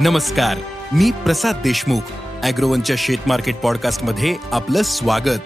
नमस्कार मी प्रसाद देशमुख अॅग्रोवनच्या शेत मार्केट पॉडकास्टमध्ये आपलं स्वागत.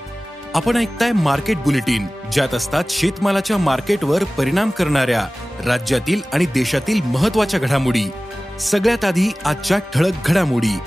आपण ऐकताय मार्केट बुलेटिन ज्यात असतात शेतमालाच्या मार्केटवर परिणाम करणाऱ्या राज्यातील आणि देशातील महत्त्वाच्या घडामोडी. सगळ्यात आधी आजच्या ठळक घडामोडी.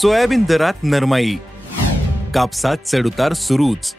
सोयाबीन दरात नरमाई. कापसात चढउतार सुरूच.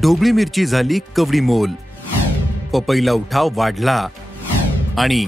ढोबळी मिरची झाली कवडी मोल. पपईला उठाव वाढला. आणि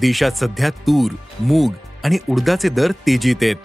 देशात सध्या तूर मूग आणि उडदाचे दर तेजीत आहेत.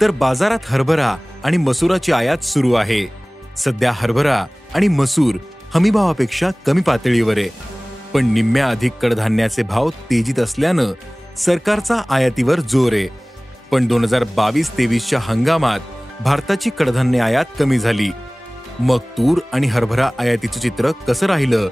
तर बाजारात हरभरा आणि मसुराची आयात सुरू आहे. सध्या हरभरा आणि मसूर हमीभावापेक्षा कमी पातळीवर आहे. पण निम्म्या अधिक कडधान्याचे भाव तेजीत असल्यानं सरकारचा आयातीवर जोर आहे. पण दोन हजार बावीस तेवीसच्या हंगामात भारताची कडधान्य आयात कमी झाली. मग तूर आणि हरभरा आयातीचं चित्र कसं राहिलं?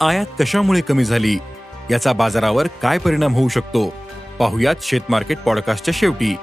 आयात कशामुळे कमी झाली? याचा बाजारावर काय परिणाम होऊ शकतो? पाहुयात शेत मार्केट पॉडकास्टच्या शेवटी.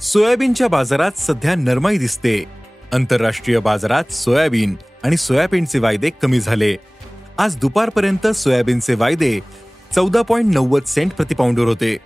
सोयाबीनच्या बाजारात सध्या नरमाई दिसते. आंतरराष्ट्रीय बाजारात सोयाबीन आणि सोयाबीनचे वायदे कमी झाले. आज दुपारपर्यंत सोयाबीनचे वायदे चौदा पॉईंट नव्वद सेंट प्रतिपाऊंडवर होते.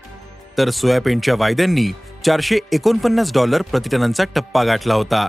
तर सोयाबीनच्या वायद्यांनी चारशे एकोणपन्नास डॉलर प्रतिटनांचा टप्पा गाठला होता.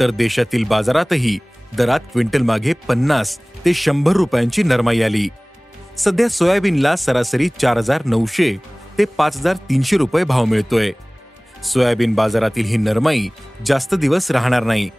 तर देशातील बाजारातही दरात क्विंटल मागे पन्नास ते शंभर रुपयांची नरमाई आली. सध्या सोयाबीनला सरासरी चार हजार नऊशे ते पाच हजार तीनशे रुपये भाव मिळतोय. सोयाबीन बाजारातील ही नरमाई जास्त दिवस राहणार नाही.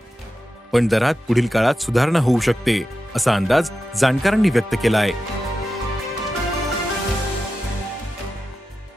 पण दरात पुढील काळात सुधारणा होऊ शकते असा अंदाज जाणकारांनी व्यक्त केलाय.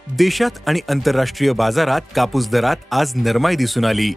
देशात आणि आंतरराष्ट्रीय बाजारात कापूस दरात आज नरमाई दिसून आली.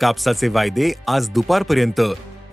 कापसाचे वायदे आज दुपारपर्यंत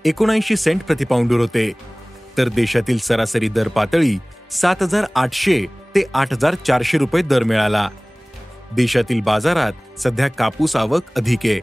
एकोणऐंशी सेंट प्रतिपाऊंडवर होते. तर देशातील सरासरी दर पातळी सात हजार आठशे ते आठ हजार चारशे रुपये दर मिळाला. देशातील बाजारात सध्या कापूस आवक अधिक आहे.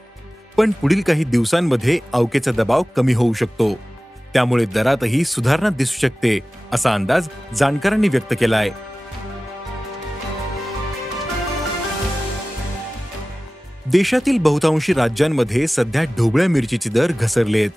पण पुढील काही दिवसांमध्ये अवकेचा दबाव कमी होऊ शकतो. त्यामुळे दरातही सुधारणा दिसू शकते असा अंदाज जाणकारांनी व्यक्त केलाय. देशातील बहुतांशी राज्यांमध्ये सध्या ढोबळ्या मिरचीचे दर घसरलेत.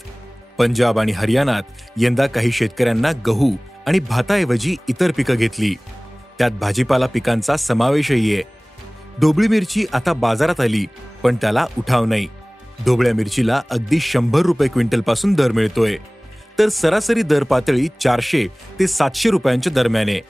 पंजाब आणि हरियाणात यंदा काही शेतकऱ्यांना गहू आणि भाताऐवजी इतर पिकं घेतली. त्यात भाजीपाला पिकांचा समावेशही आहे. ढोबळी मिरची आता बाजारात आली पण त्याला उठाव नाही. ढोबळ्या मिरचीला अगदी शंभर रुपये क्विंटलपासून दर मिळतोय. तर सरासरी दर पातळी चारशे ते सातशे रुपयांच्या दरम्यान. आहे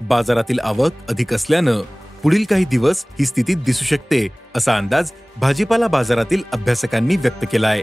बाजारातील आवक अधिक असल्यानं पुढील काही दिवस ही स्थिती दिसू शकते असा अंदाज भाजीपाला बाजारातील अभ्यासकांनी व्यक्त केला आहे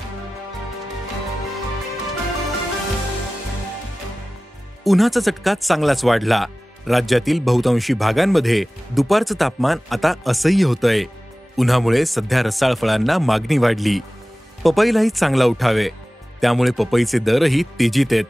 उन्हाचा चटका चांगलाच वाढला. राज्यातील बहुतांशी भागांमध्ये दुपारचं तापमान आता असह्य होतंय. उन्हामुळे सध्या रसाळ फळांना मागणी वाढली. पपईलाही चांगला उठावे. त्यामुळे पपईचे दरही तेजीत आहेत.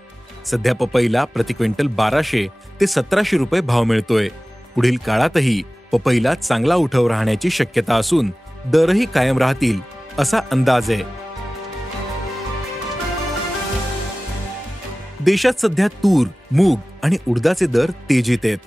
सध्या पपईला प्रति क्विंटल बाराशे ते सतराशे रुपये भाव मिळतोय. पुढील काळातही पपईला चांगला उठव राहण्याची शक्यता असून दरही कायम राहतील असा अंदाज आहे. देशात सध्या तूर मूग आणि उडदाचे दर तेजीत आहेत.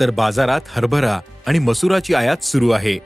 तर बाजारात हरभरा आणि मसुराची आयात सुरू आहे.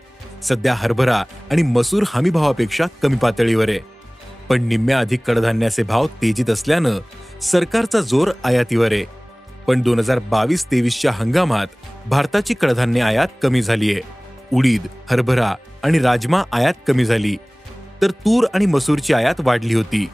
सध्या हरभरा आणि मसूर हमीभावापेक्षा कमी पातळीवर आहे. पण निम्म्या अधिक कडधान्याचे भाव तेजीत असल्यानं सरकारचा जोर आयातीवर आहे. पण दोन हजार बावीस तेवीसच्या हंगामात भारताची कडधान्य आयात कमी झाली आहे. उडीद हरभरा आणि राजमा आयात कमी झाली. तर तूर आणि मसूरची आयात वाढली होती.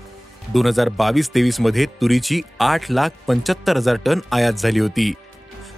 दोन हजार बावीस तेवीसमध्ये तुरीची आठ लाख पंच्याहत्तर हजार टन आयात झाली होती.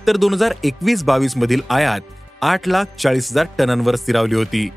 तर दोन हजार एकवीस बावीस मधील आयात आठ लाख चाळीस हजार टनांवर स्थिरावली होती.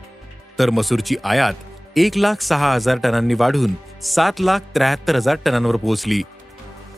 तर मसूरची आयात एक लाख सहा हजार टनांनी वाढून सात लाख त्र्याहत्तर हजार टनांवर पोहोचली.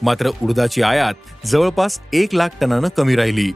मात्र उडदाची आयात जवळपास एक लाख टनानं कमी राहिली.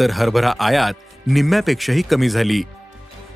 तर हरभरा आयात निम्म्यापेक्षाही कमी झाली.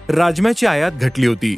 राजम्याची आयात घटली होती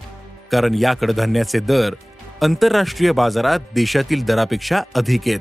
कारण या कडधान्याचे दर आंतरराष्ट्रीय बाजारात देशातील दरापेक्षा अधिक आहेत.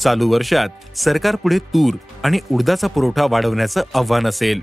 चालू वर्षात सरकारपुढे तूर आणि उडदाचा पुरवठा वाढवण्याचं आव्हान असेल.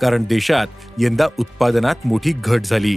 कारण देशात यंदा उत्पादनात मोठी घट झाली.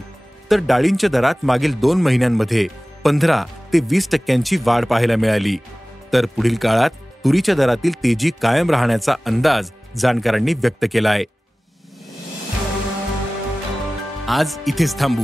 तर डाळींच्या दरात मागील दोन महिन्यांमध्ये पंधरा ते वीस टक्क्यांची वाढ पाहायला मिळाली. तर पुढील काळात तुरीच्या दरातील तेजी कायम राहण्याचा अंदाज जाणकारांनी व्यक्त केला आहे आज इथेच थांबू.